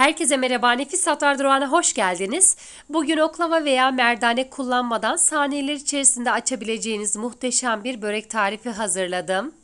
Herkese merhaba, Nefis Hatlar Durağı'na hoş geldiniz. Bugün oklava veya merdane kullanmadan saniyeler içerisinde açabileceğiniz muhteşem bir börek tarifi hazırladım.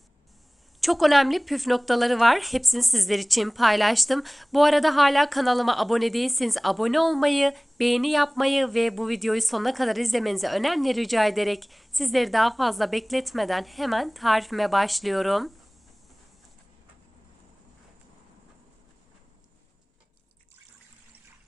Çok önemli püf noktaları var. Hepsini sizler için paylaştım. Bu arada hala kanalıma abone değilseniz abone olmayı, beğeni yapmayı ve bu videoyu sonuna kadar izlemenizi önemli rica ederek sizleri daha fazla bekletmeden hemen tarifime başlıyorum.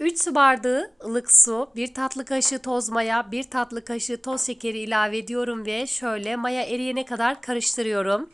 3 su bardağı ılık su, 1 tatlı kaşığı toz maya, 1 tatlı kaşığı toz şekeri ilave ediyorum ve şöyle maya eriyene kadar karıştırıyorum.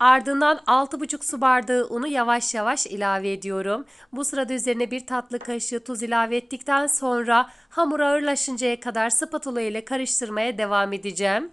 Ardından 6,5 su bardağı unu yavaş yavaş ilave ediyorum. Bu sırada üzerine 1 tatlı kaşığı tuz ilave ettikten sonra hamur ağırlaşıncaya kadar spatula ile karıştırmaya devam edeceğim.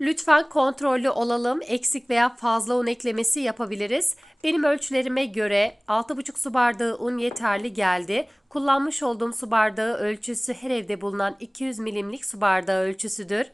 Lütfen kontrollü olalım. Eksik veya fazla un eklemesi yapabiliriz. Benim ölçülerime göre 6,5 su bardağı un yeterli geldi. Kullanmış olduğum su bardağı ölçüsü her evde bulunan 200 milimlik su bardağı ölçüsüdür.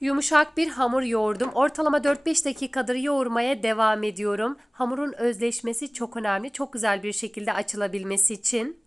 Yumuşak bir hamur yoğurdum. Ortalama 4-5 dakikadır yoğurmaya devam ediyorum. Hamurun özleşmesi çok önemli. Çok güzel bir şekilde açılabilmesi için.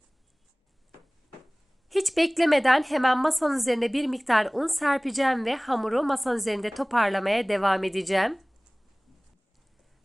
Hiç beklemeden hemen masanın üzerine bir miktar un serpeceğim ve hamuru masanın üzerinde toparlamaya devam edeceğim.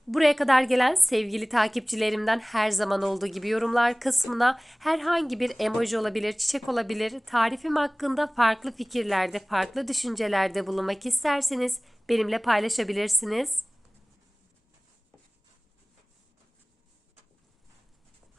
Buraya kadar gelen sevgili takipçilerimden her zaman olduğu gibi yorumlar kısmına herhangi bir emoji olabilir, çiçek olabilir, tarifim hakkında farklı fikirlerde, farklı düşüncelerde bulunmak isterseniz benimle paylaşabilirsiniz.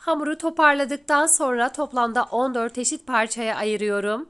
Hamuru toparladıktan sonra toplamda 14 eşit parçaya ayırıyorum.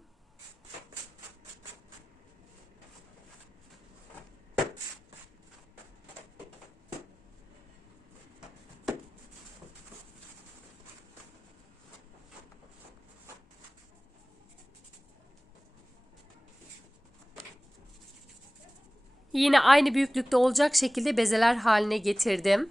Yine aynı büyüklükte olacak şekilde bezeler haline getirdim.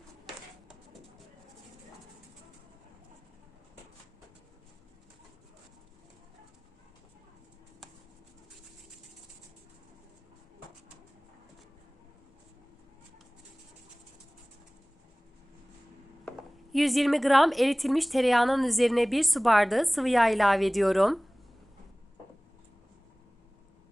120 gram eritilmiş tereyağının üzerine bir su bardağı sıvı yağ ilave ediyorum.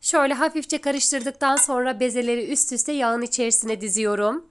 Şöyle hafifçe karıştırdıktan sonra bezeleri üst üste yağın içerisine diziyorum.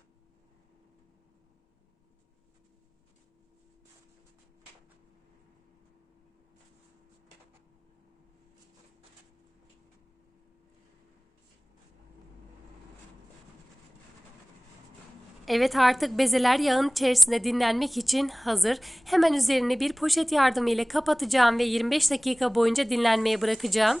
Evet artık bezeler yağın içerisinde dinlenmek için hazır. Hemen üzerine bir poşet yardımıyla kapatacağım ve 25 dakika boyunca dinlenmeye bırakacağım.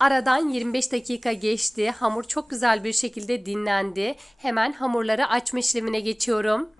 Aradan 25 dakika geçti. Hamur çok güzel bir şekilde dinlendi. Hemen hamurları açma işlemine geçiyorum.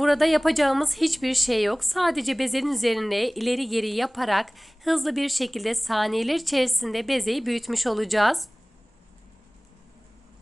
Burada yapacağımız hiçbir şey yok. Sadece bezenin üzerine ileri geri yaparak hızlı bir şekilde saniyeler içerisinde bezeyi büyütmüş olacağız.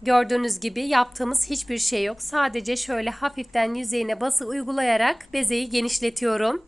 Gördüğünüz gibi yaptığımız hiçbir şey yok. Sadece şöyle hafiften yüzeyine bası uygulayarak bezeyi genişletiyorum.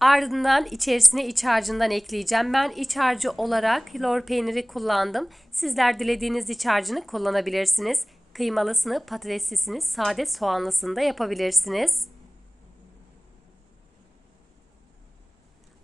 Ardından içerisine iç harcından ekleyeceğim. Ben iç harcı olarak lor peyniri kullandım. Sizler dilediğiniz iç harcını kullanabilirsiniz. Kıymalısını, patateslisini, sade soğanlısını da yapabilirsiniz.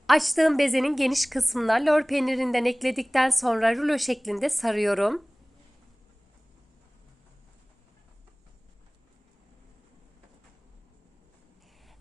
Açtığım bezenin geniş kısmına lor peynirinden ekledikten sonra rulo şeklinde sarıyorum.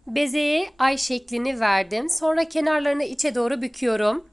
Bezeye ay şeklini verdim. Sonra kenarlarını içe doğru büküyorum.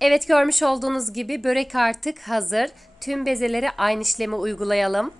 Evet görmüş olduğunuz gibi börek artık hazır. Tüm bezelere aynı işlemi uygulayalım.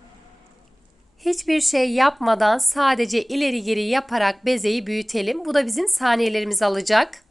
Hiçbir şey yapmadan sadece ileri geri yaparak bezeyi büyütelim. Bu da bizim saniyelerimizi alacak.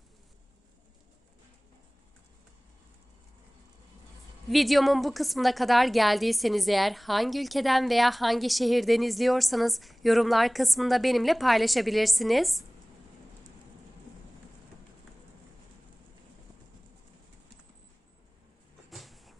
Videomun bu kısmına kadar geldiyseniz eğer hangi ülkeden veya hangi şehirden izliyorsanız yorumlar kısmında benimle paylaşabilirsiniz.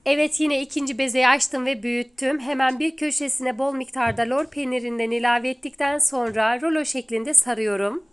Evet yine ikinci bezeyi açtım ve büyüttüm. Hemen bir köşesine bol miktarda lor peynirinden ilave ettikten sonra rulo şeklinde sarıyorum.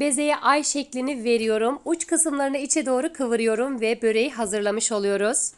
Bezeye ay şeklini veriyorum. Uç kısımlarını içe doğru kıvırıyorum ve böreği hazırlamış oluyoruz.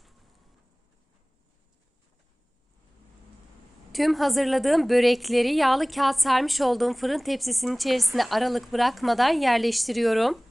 Tüm hazırladığım börekleri yağlı kağıt sermiş olduğum fırın tepsisinin içerisine aralık bırakmadan yerleştiriyorum.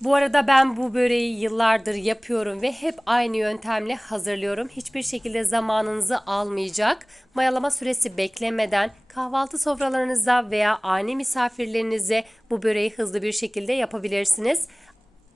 Bu arada ben bu böreği yıllardır yapıyorum ve hep aynı yöntemle hazırlıyorum. Hiçbir şekilde zamanınızı almayacak. Mayalama süresi beklemeden kahvaltı sofralarınızda veya ani misafirlerinize bu böreği hızlı bir şekilde yapabilirsiniz.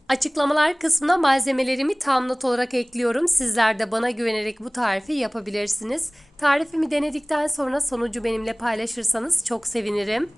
Açıklamalar kısmına malzemelerimi tam not olarak ekliyorum. Sizler de bana güvenerek bu tarifi yapabilirsiniz. Tarifimi denedikten sonra sonucu benimle paylaşırsanız çok sevinirim.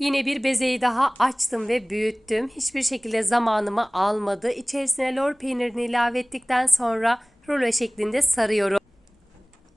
Yine bir bezeyi daha açtım ve büyüttüm. Hiçbir şekilde zamanımı almadı. İçerisine lor peynirini ilave ettikten sonra rulo şeklinde sarıyorum.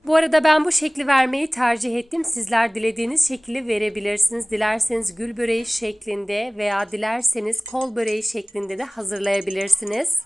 Bu arada ben bu şekli vermeyi tercih ettim. Sizler dilediğiniz şekli verebilirsiniz. Dilerseniz gül böreği şeklinde veya dilerseniz kol böreği şeklinde de hazırlayabilirsiniz.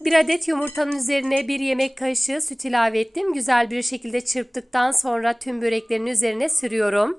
Bir adet yumurtanın üzerine bir yemek kaşığı süt ilave ettim. Güzel bir şekilde çırptıktan sonra tüm böreklerin üzerine sürüyorum.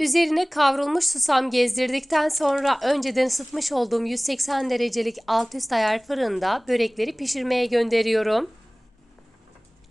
Üzerine kavrulmuş susam gezdirdikten sonra önceden ısıtmış olduğum 180 derecelik alt üst ayar fırında börekleri pişirmeye gönderiyorum.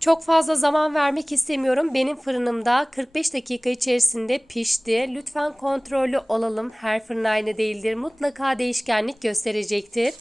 Çok fazla zaman vermek istemiyorum. Benim fırınımda 45 dakika içerisinde pişti. Lütfen kontrollü olalım. Her fırın aynı değildir. Mutlaka değişkenlik gösterecektir.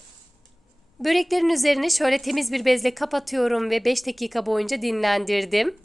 Böreklerin üzerine şöyle temiz bir bezle kapatıyorum ve 5 dakika boyunca dinlendirdim.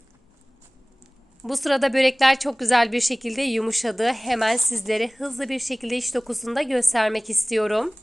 Bu sırada börekler çok güzel bir şekilde yumuşadı. Hemen sizlere hızlı bir şekilde iç dokusunu da göstermek istiyorum.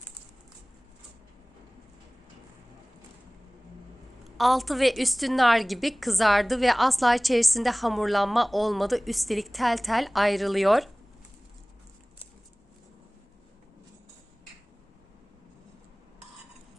Altı ve üstü nar gibi kızardı ve asla içerisinde hamurlanma olmadı. Üstelik tel tel ayrılıyor.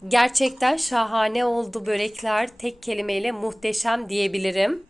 Gerçekten şahane oldu börekler. Tek kelimeyle muhteşem diyebilirim.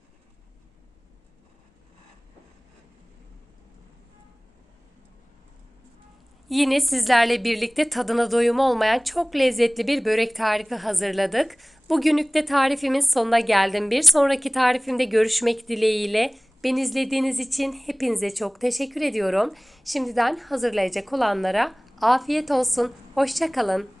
Yine sizlerle birlikte tadına doyum olmayan çok lezzetli bir börek tarifi hazırladık. Bugünlük de tarifimin sonuna geldim. Bir sonraki tarifimde görüşmek dileğiyle. Beni izlediğiniz için hepinize çok teşekkür ediyorum. Şimdiden hazırlayacak olanlara afiyet olsun. Hoşçakalın.